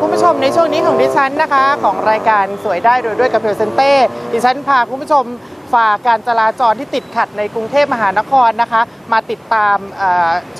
คุณผู้ชมในช่วงนี้ของดิฉันนะคะ ของรายการสวยได้โดยด้วยกับเพลเซนเต้ดิฉันพาคุณผู้ชมฝ่าการจราจรที่ติดขัดในกรุงเทพมหานครนะคะ มาติดตาม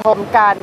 ชมการ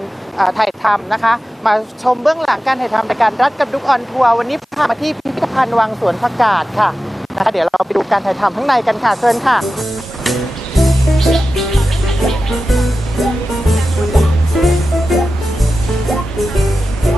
ถ่ายทำนะคะ มาชมเบื้องหลังการถ่ายทำรายการรัฐกับดุกออนทัวร์วันนี้พามาที่พิพิธภัณฑ์วังสวนผักกาดค่ะนะคะเดี๋ยวเราไปดูการถ่ายทำข้างในกันค่ะเชิญค่ะ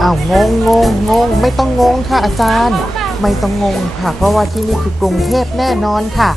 อ้าวงงงงงงไม่ต้องงงค่ะอาจารย์ ไม่ต้องงงค่ะ เพราะว่าที่นี่คือกรุงเทพแน่นอนค่ะ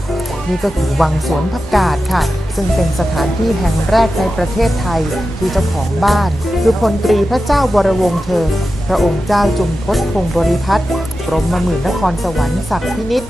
นี่ก็คือวังสวนผักกาดค่ะ ซึ่งเป็นสถานที่แห่งแรกในประเทศไทยที่เจ้าของบ้าน คือพลตรีพระเจ้าวรวงเธอ พระองค์เจ้าจุมพศพงบริพัตรกรมหมื่นนครสวรรค์ศักดิ์พินิษ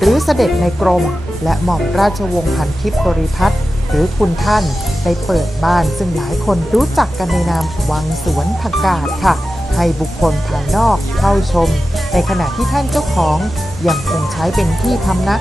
หรือเสด็จในกรม และหม่อมราชวงศ์พันทิพย์บริพัตรหรือคุณท่าน ได้เปิดบ้านซึ่งหลายคนรู้จักกันในนามวังสวนผักกาดค่ะ ให้บุคคลภายนอกเข้าชม ในขณะที่ท่านเจ้าของยังคงใช้เป็นที่พำนัก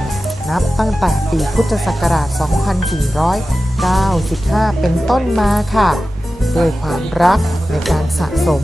นับตั้งแต่ปีพุทธศักราช 2495 เป็นต้นมาค่ะ ด้วยความรักในการสะสม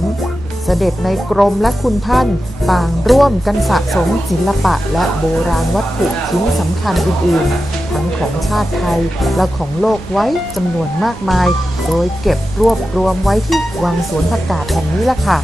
เสด็จในกรมและคุณท่านต่างร่วมกันสะสมศิลปะและโบราณวัตถุชิ้นสำคัญอื่นๆ ทั้งของชาติไทยและของโลกไว้จำนวนมากมาย โดยเก็บรวบรวมไว้ที่วังสวนผักกาดแห่งนี้ล่ะค่ะ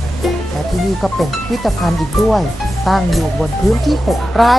และที่นี่ก็เป็นพิพิธภัณฑ์อีกด้วย ตั้งอยู่บนพื้นที่ 6 ไร่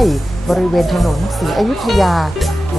บริเวณถนนศรีอยุธยาใน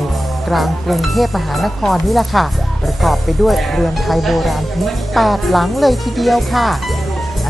กลางกรุงเทพมหานครนี่แหละค่ะ ประกอบไปด้วยเรือนไทยโบราณถึง8หลังเลยทีเดียวค่ะ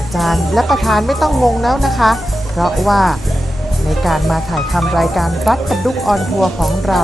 อาจารย์และประธานไม่ต้องงงแล้วนะคะ เพราะว่าในการมาถ่ายทำรายการรัฐกระดุกออนทัวร์ของเรา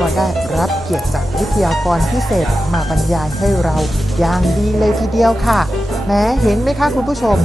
ก็ได้รับเกียรติจากวิทยากรพิเศษมาบรรยายให้เราอย่างดีเลยทีเดียวค่ะ แม้เห็นไหมคะคุณผู้ชม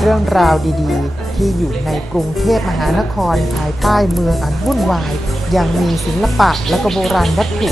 เรื่องราวดีๆ ที่อยู่ในกรุงเทพมหานครภายใต้เมืองอันวุ่นวาย ยังมีศิลปะและก็โบราณวัตถุ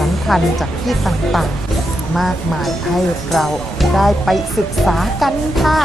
สำคัญจากที่ต่างๆ มากมายให้เราได้ไปศึกษากันค่ะ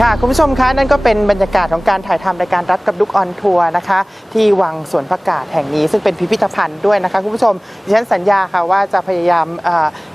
ค่ะคุณผู้ชมคะนั่นก็เป็นบรรยากาศของการถ่ายทำรายการรัฐกับดุกออนทัวร์นะคะ ที่วังสวนประกาศแห่งนี้ซึ่งเป็นพิพิธภัณฑ์ด้วยนะคะคุณผู้ชมดิฉันสัญญาค่ะว่าจะพยายาม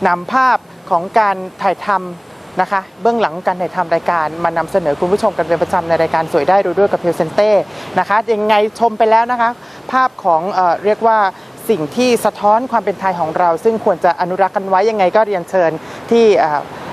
นำภาพของการถ่ายทำนะคะ เบื้องหลังการถ่ายทำรายการมานำเสนอคุณผู้ชมกันเป็นประจำในรายการสวยได้ดูด้วยกับเพลเซนเต้นะคะยังไงชมไปแล้วนะคะ ภาพของเอเรียกว่า สิ่งที่สะท้อนความเป็นไทยของเรา ซึ่งควรจะอนุรักษ์กันไว้ยังไงก็เรียนเชิญที่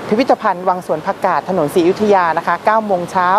พิพิธภัณฑ์วังสวนผักกาดถนนศรีอยุธยานะคะ9โมงเช้า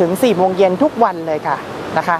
ถึง4โมงเย็นทุกวันเลยค่ะนะคะ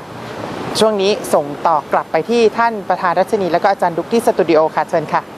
ช่วงนี้ส่งต่อกลับไปที่ท่านประธานรัชนีและก็อาจารย์ดุกที่สตูดิโอค่ะเชิญค่ะ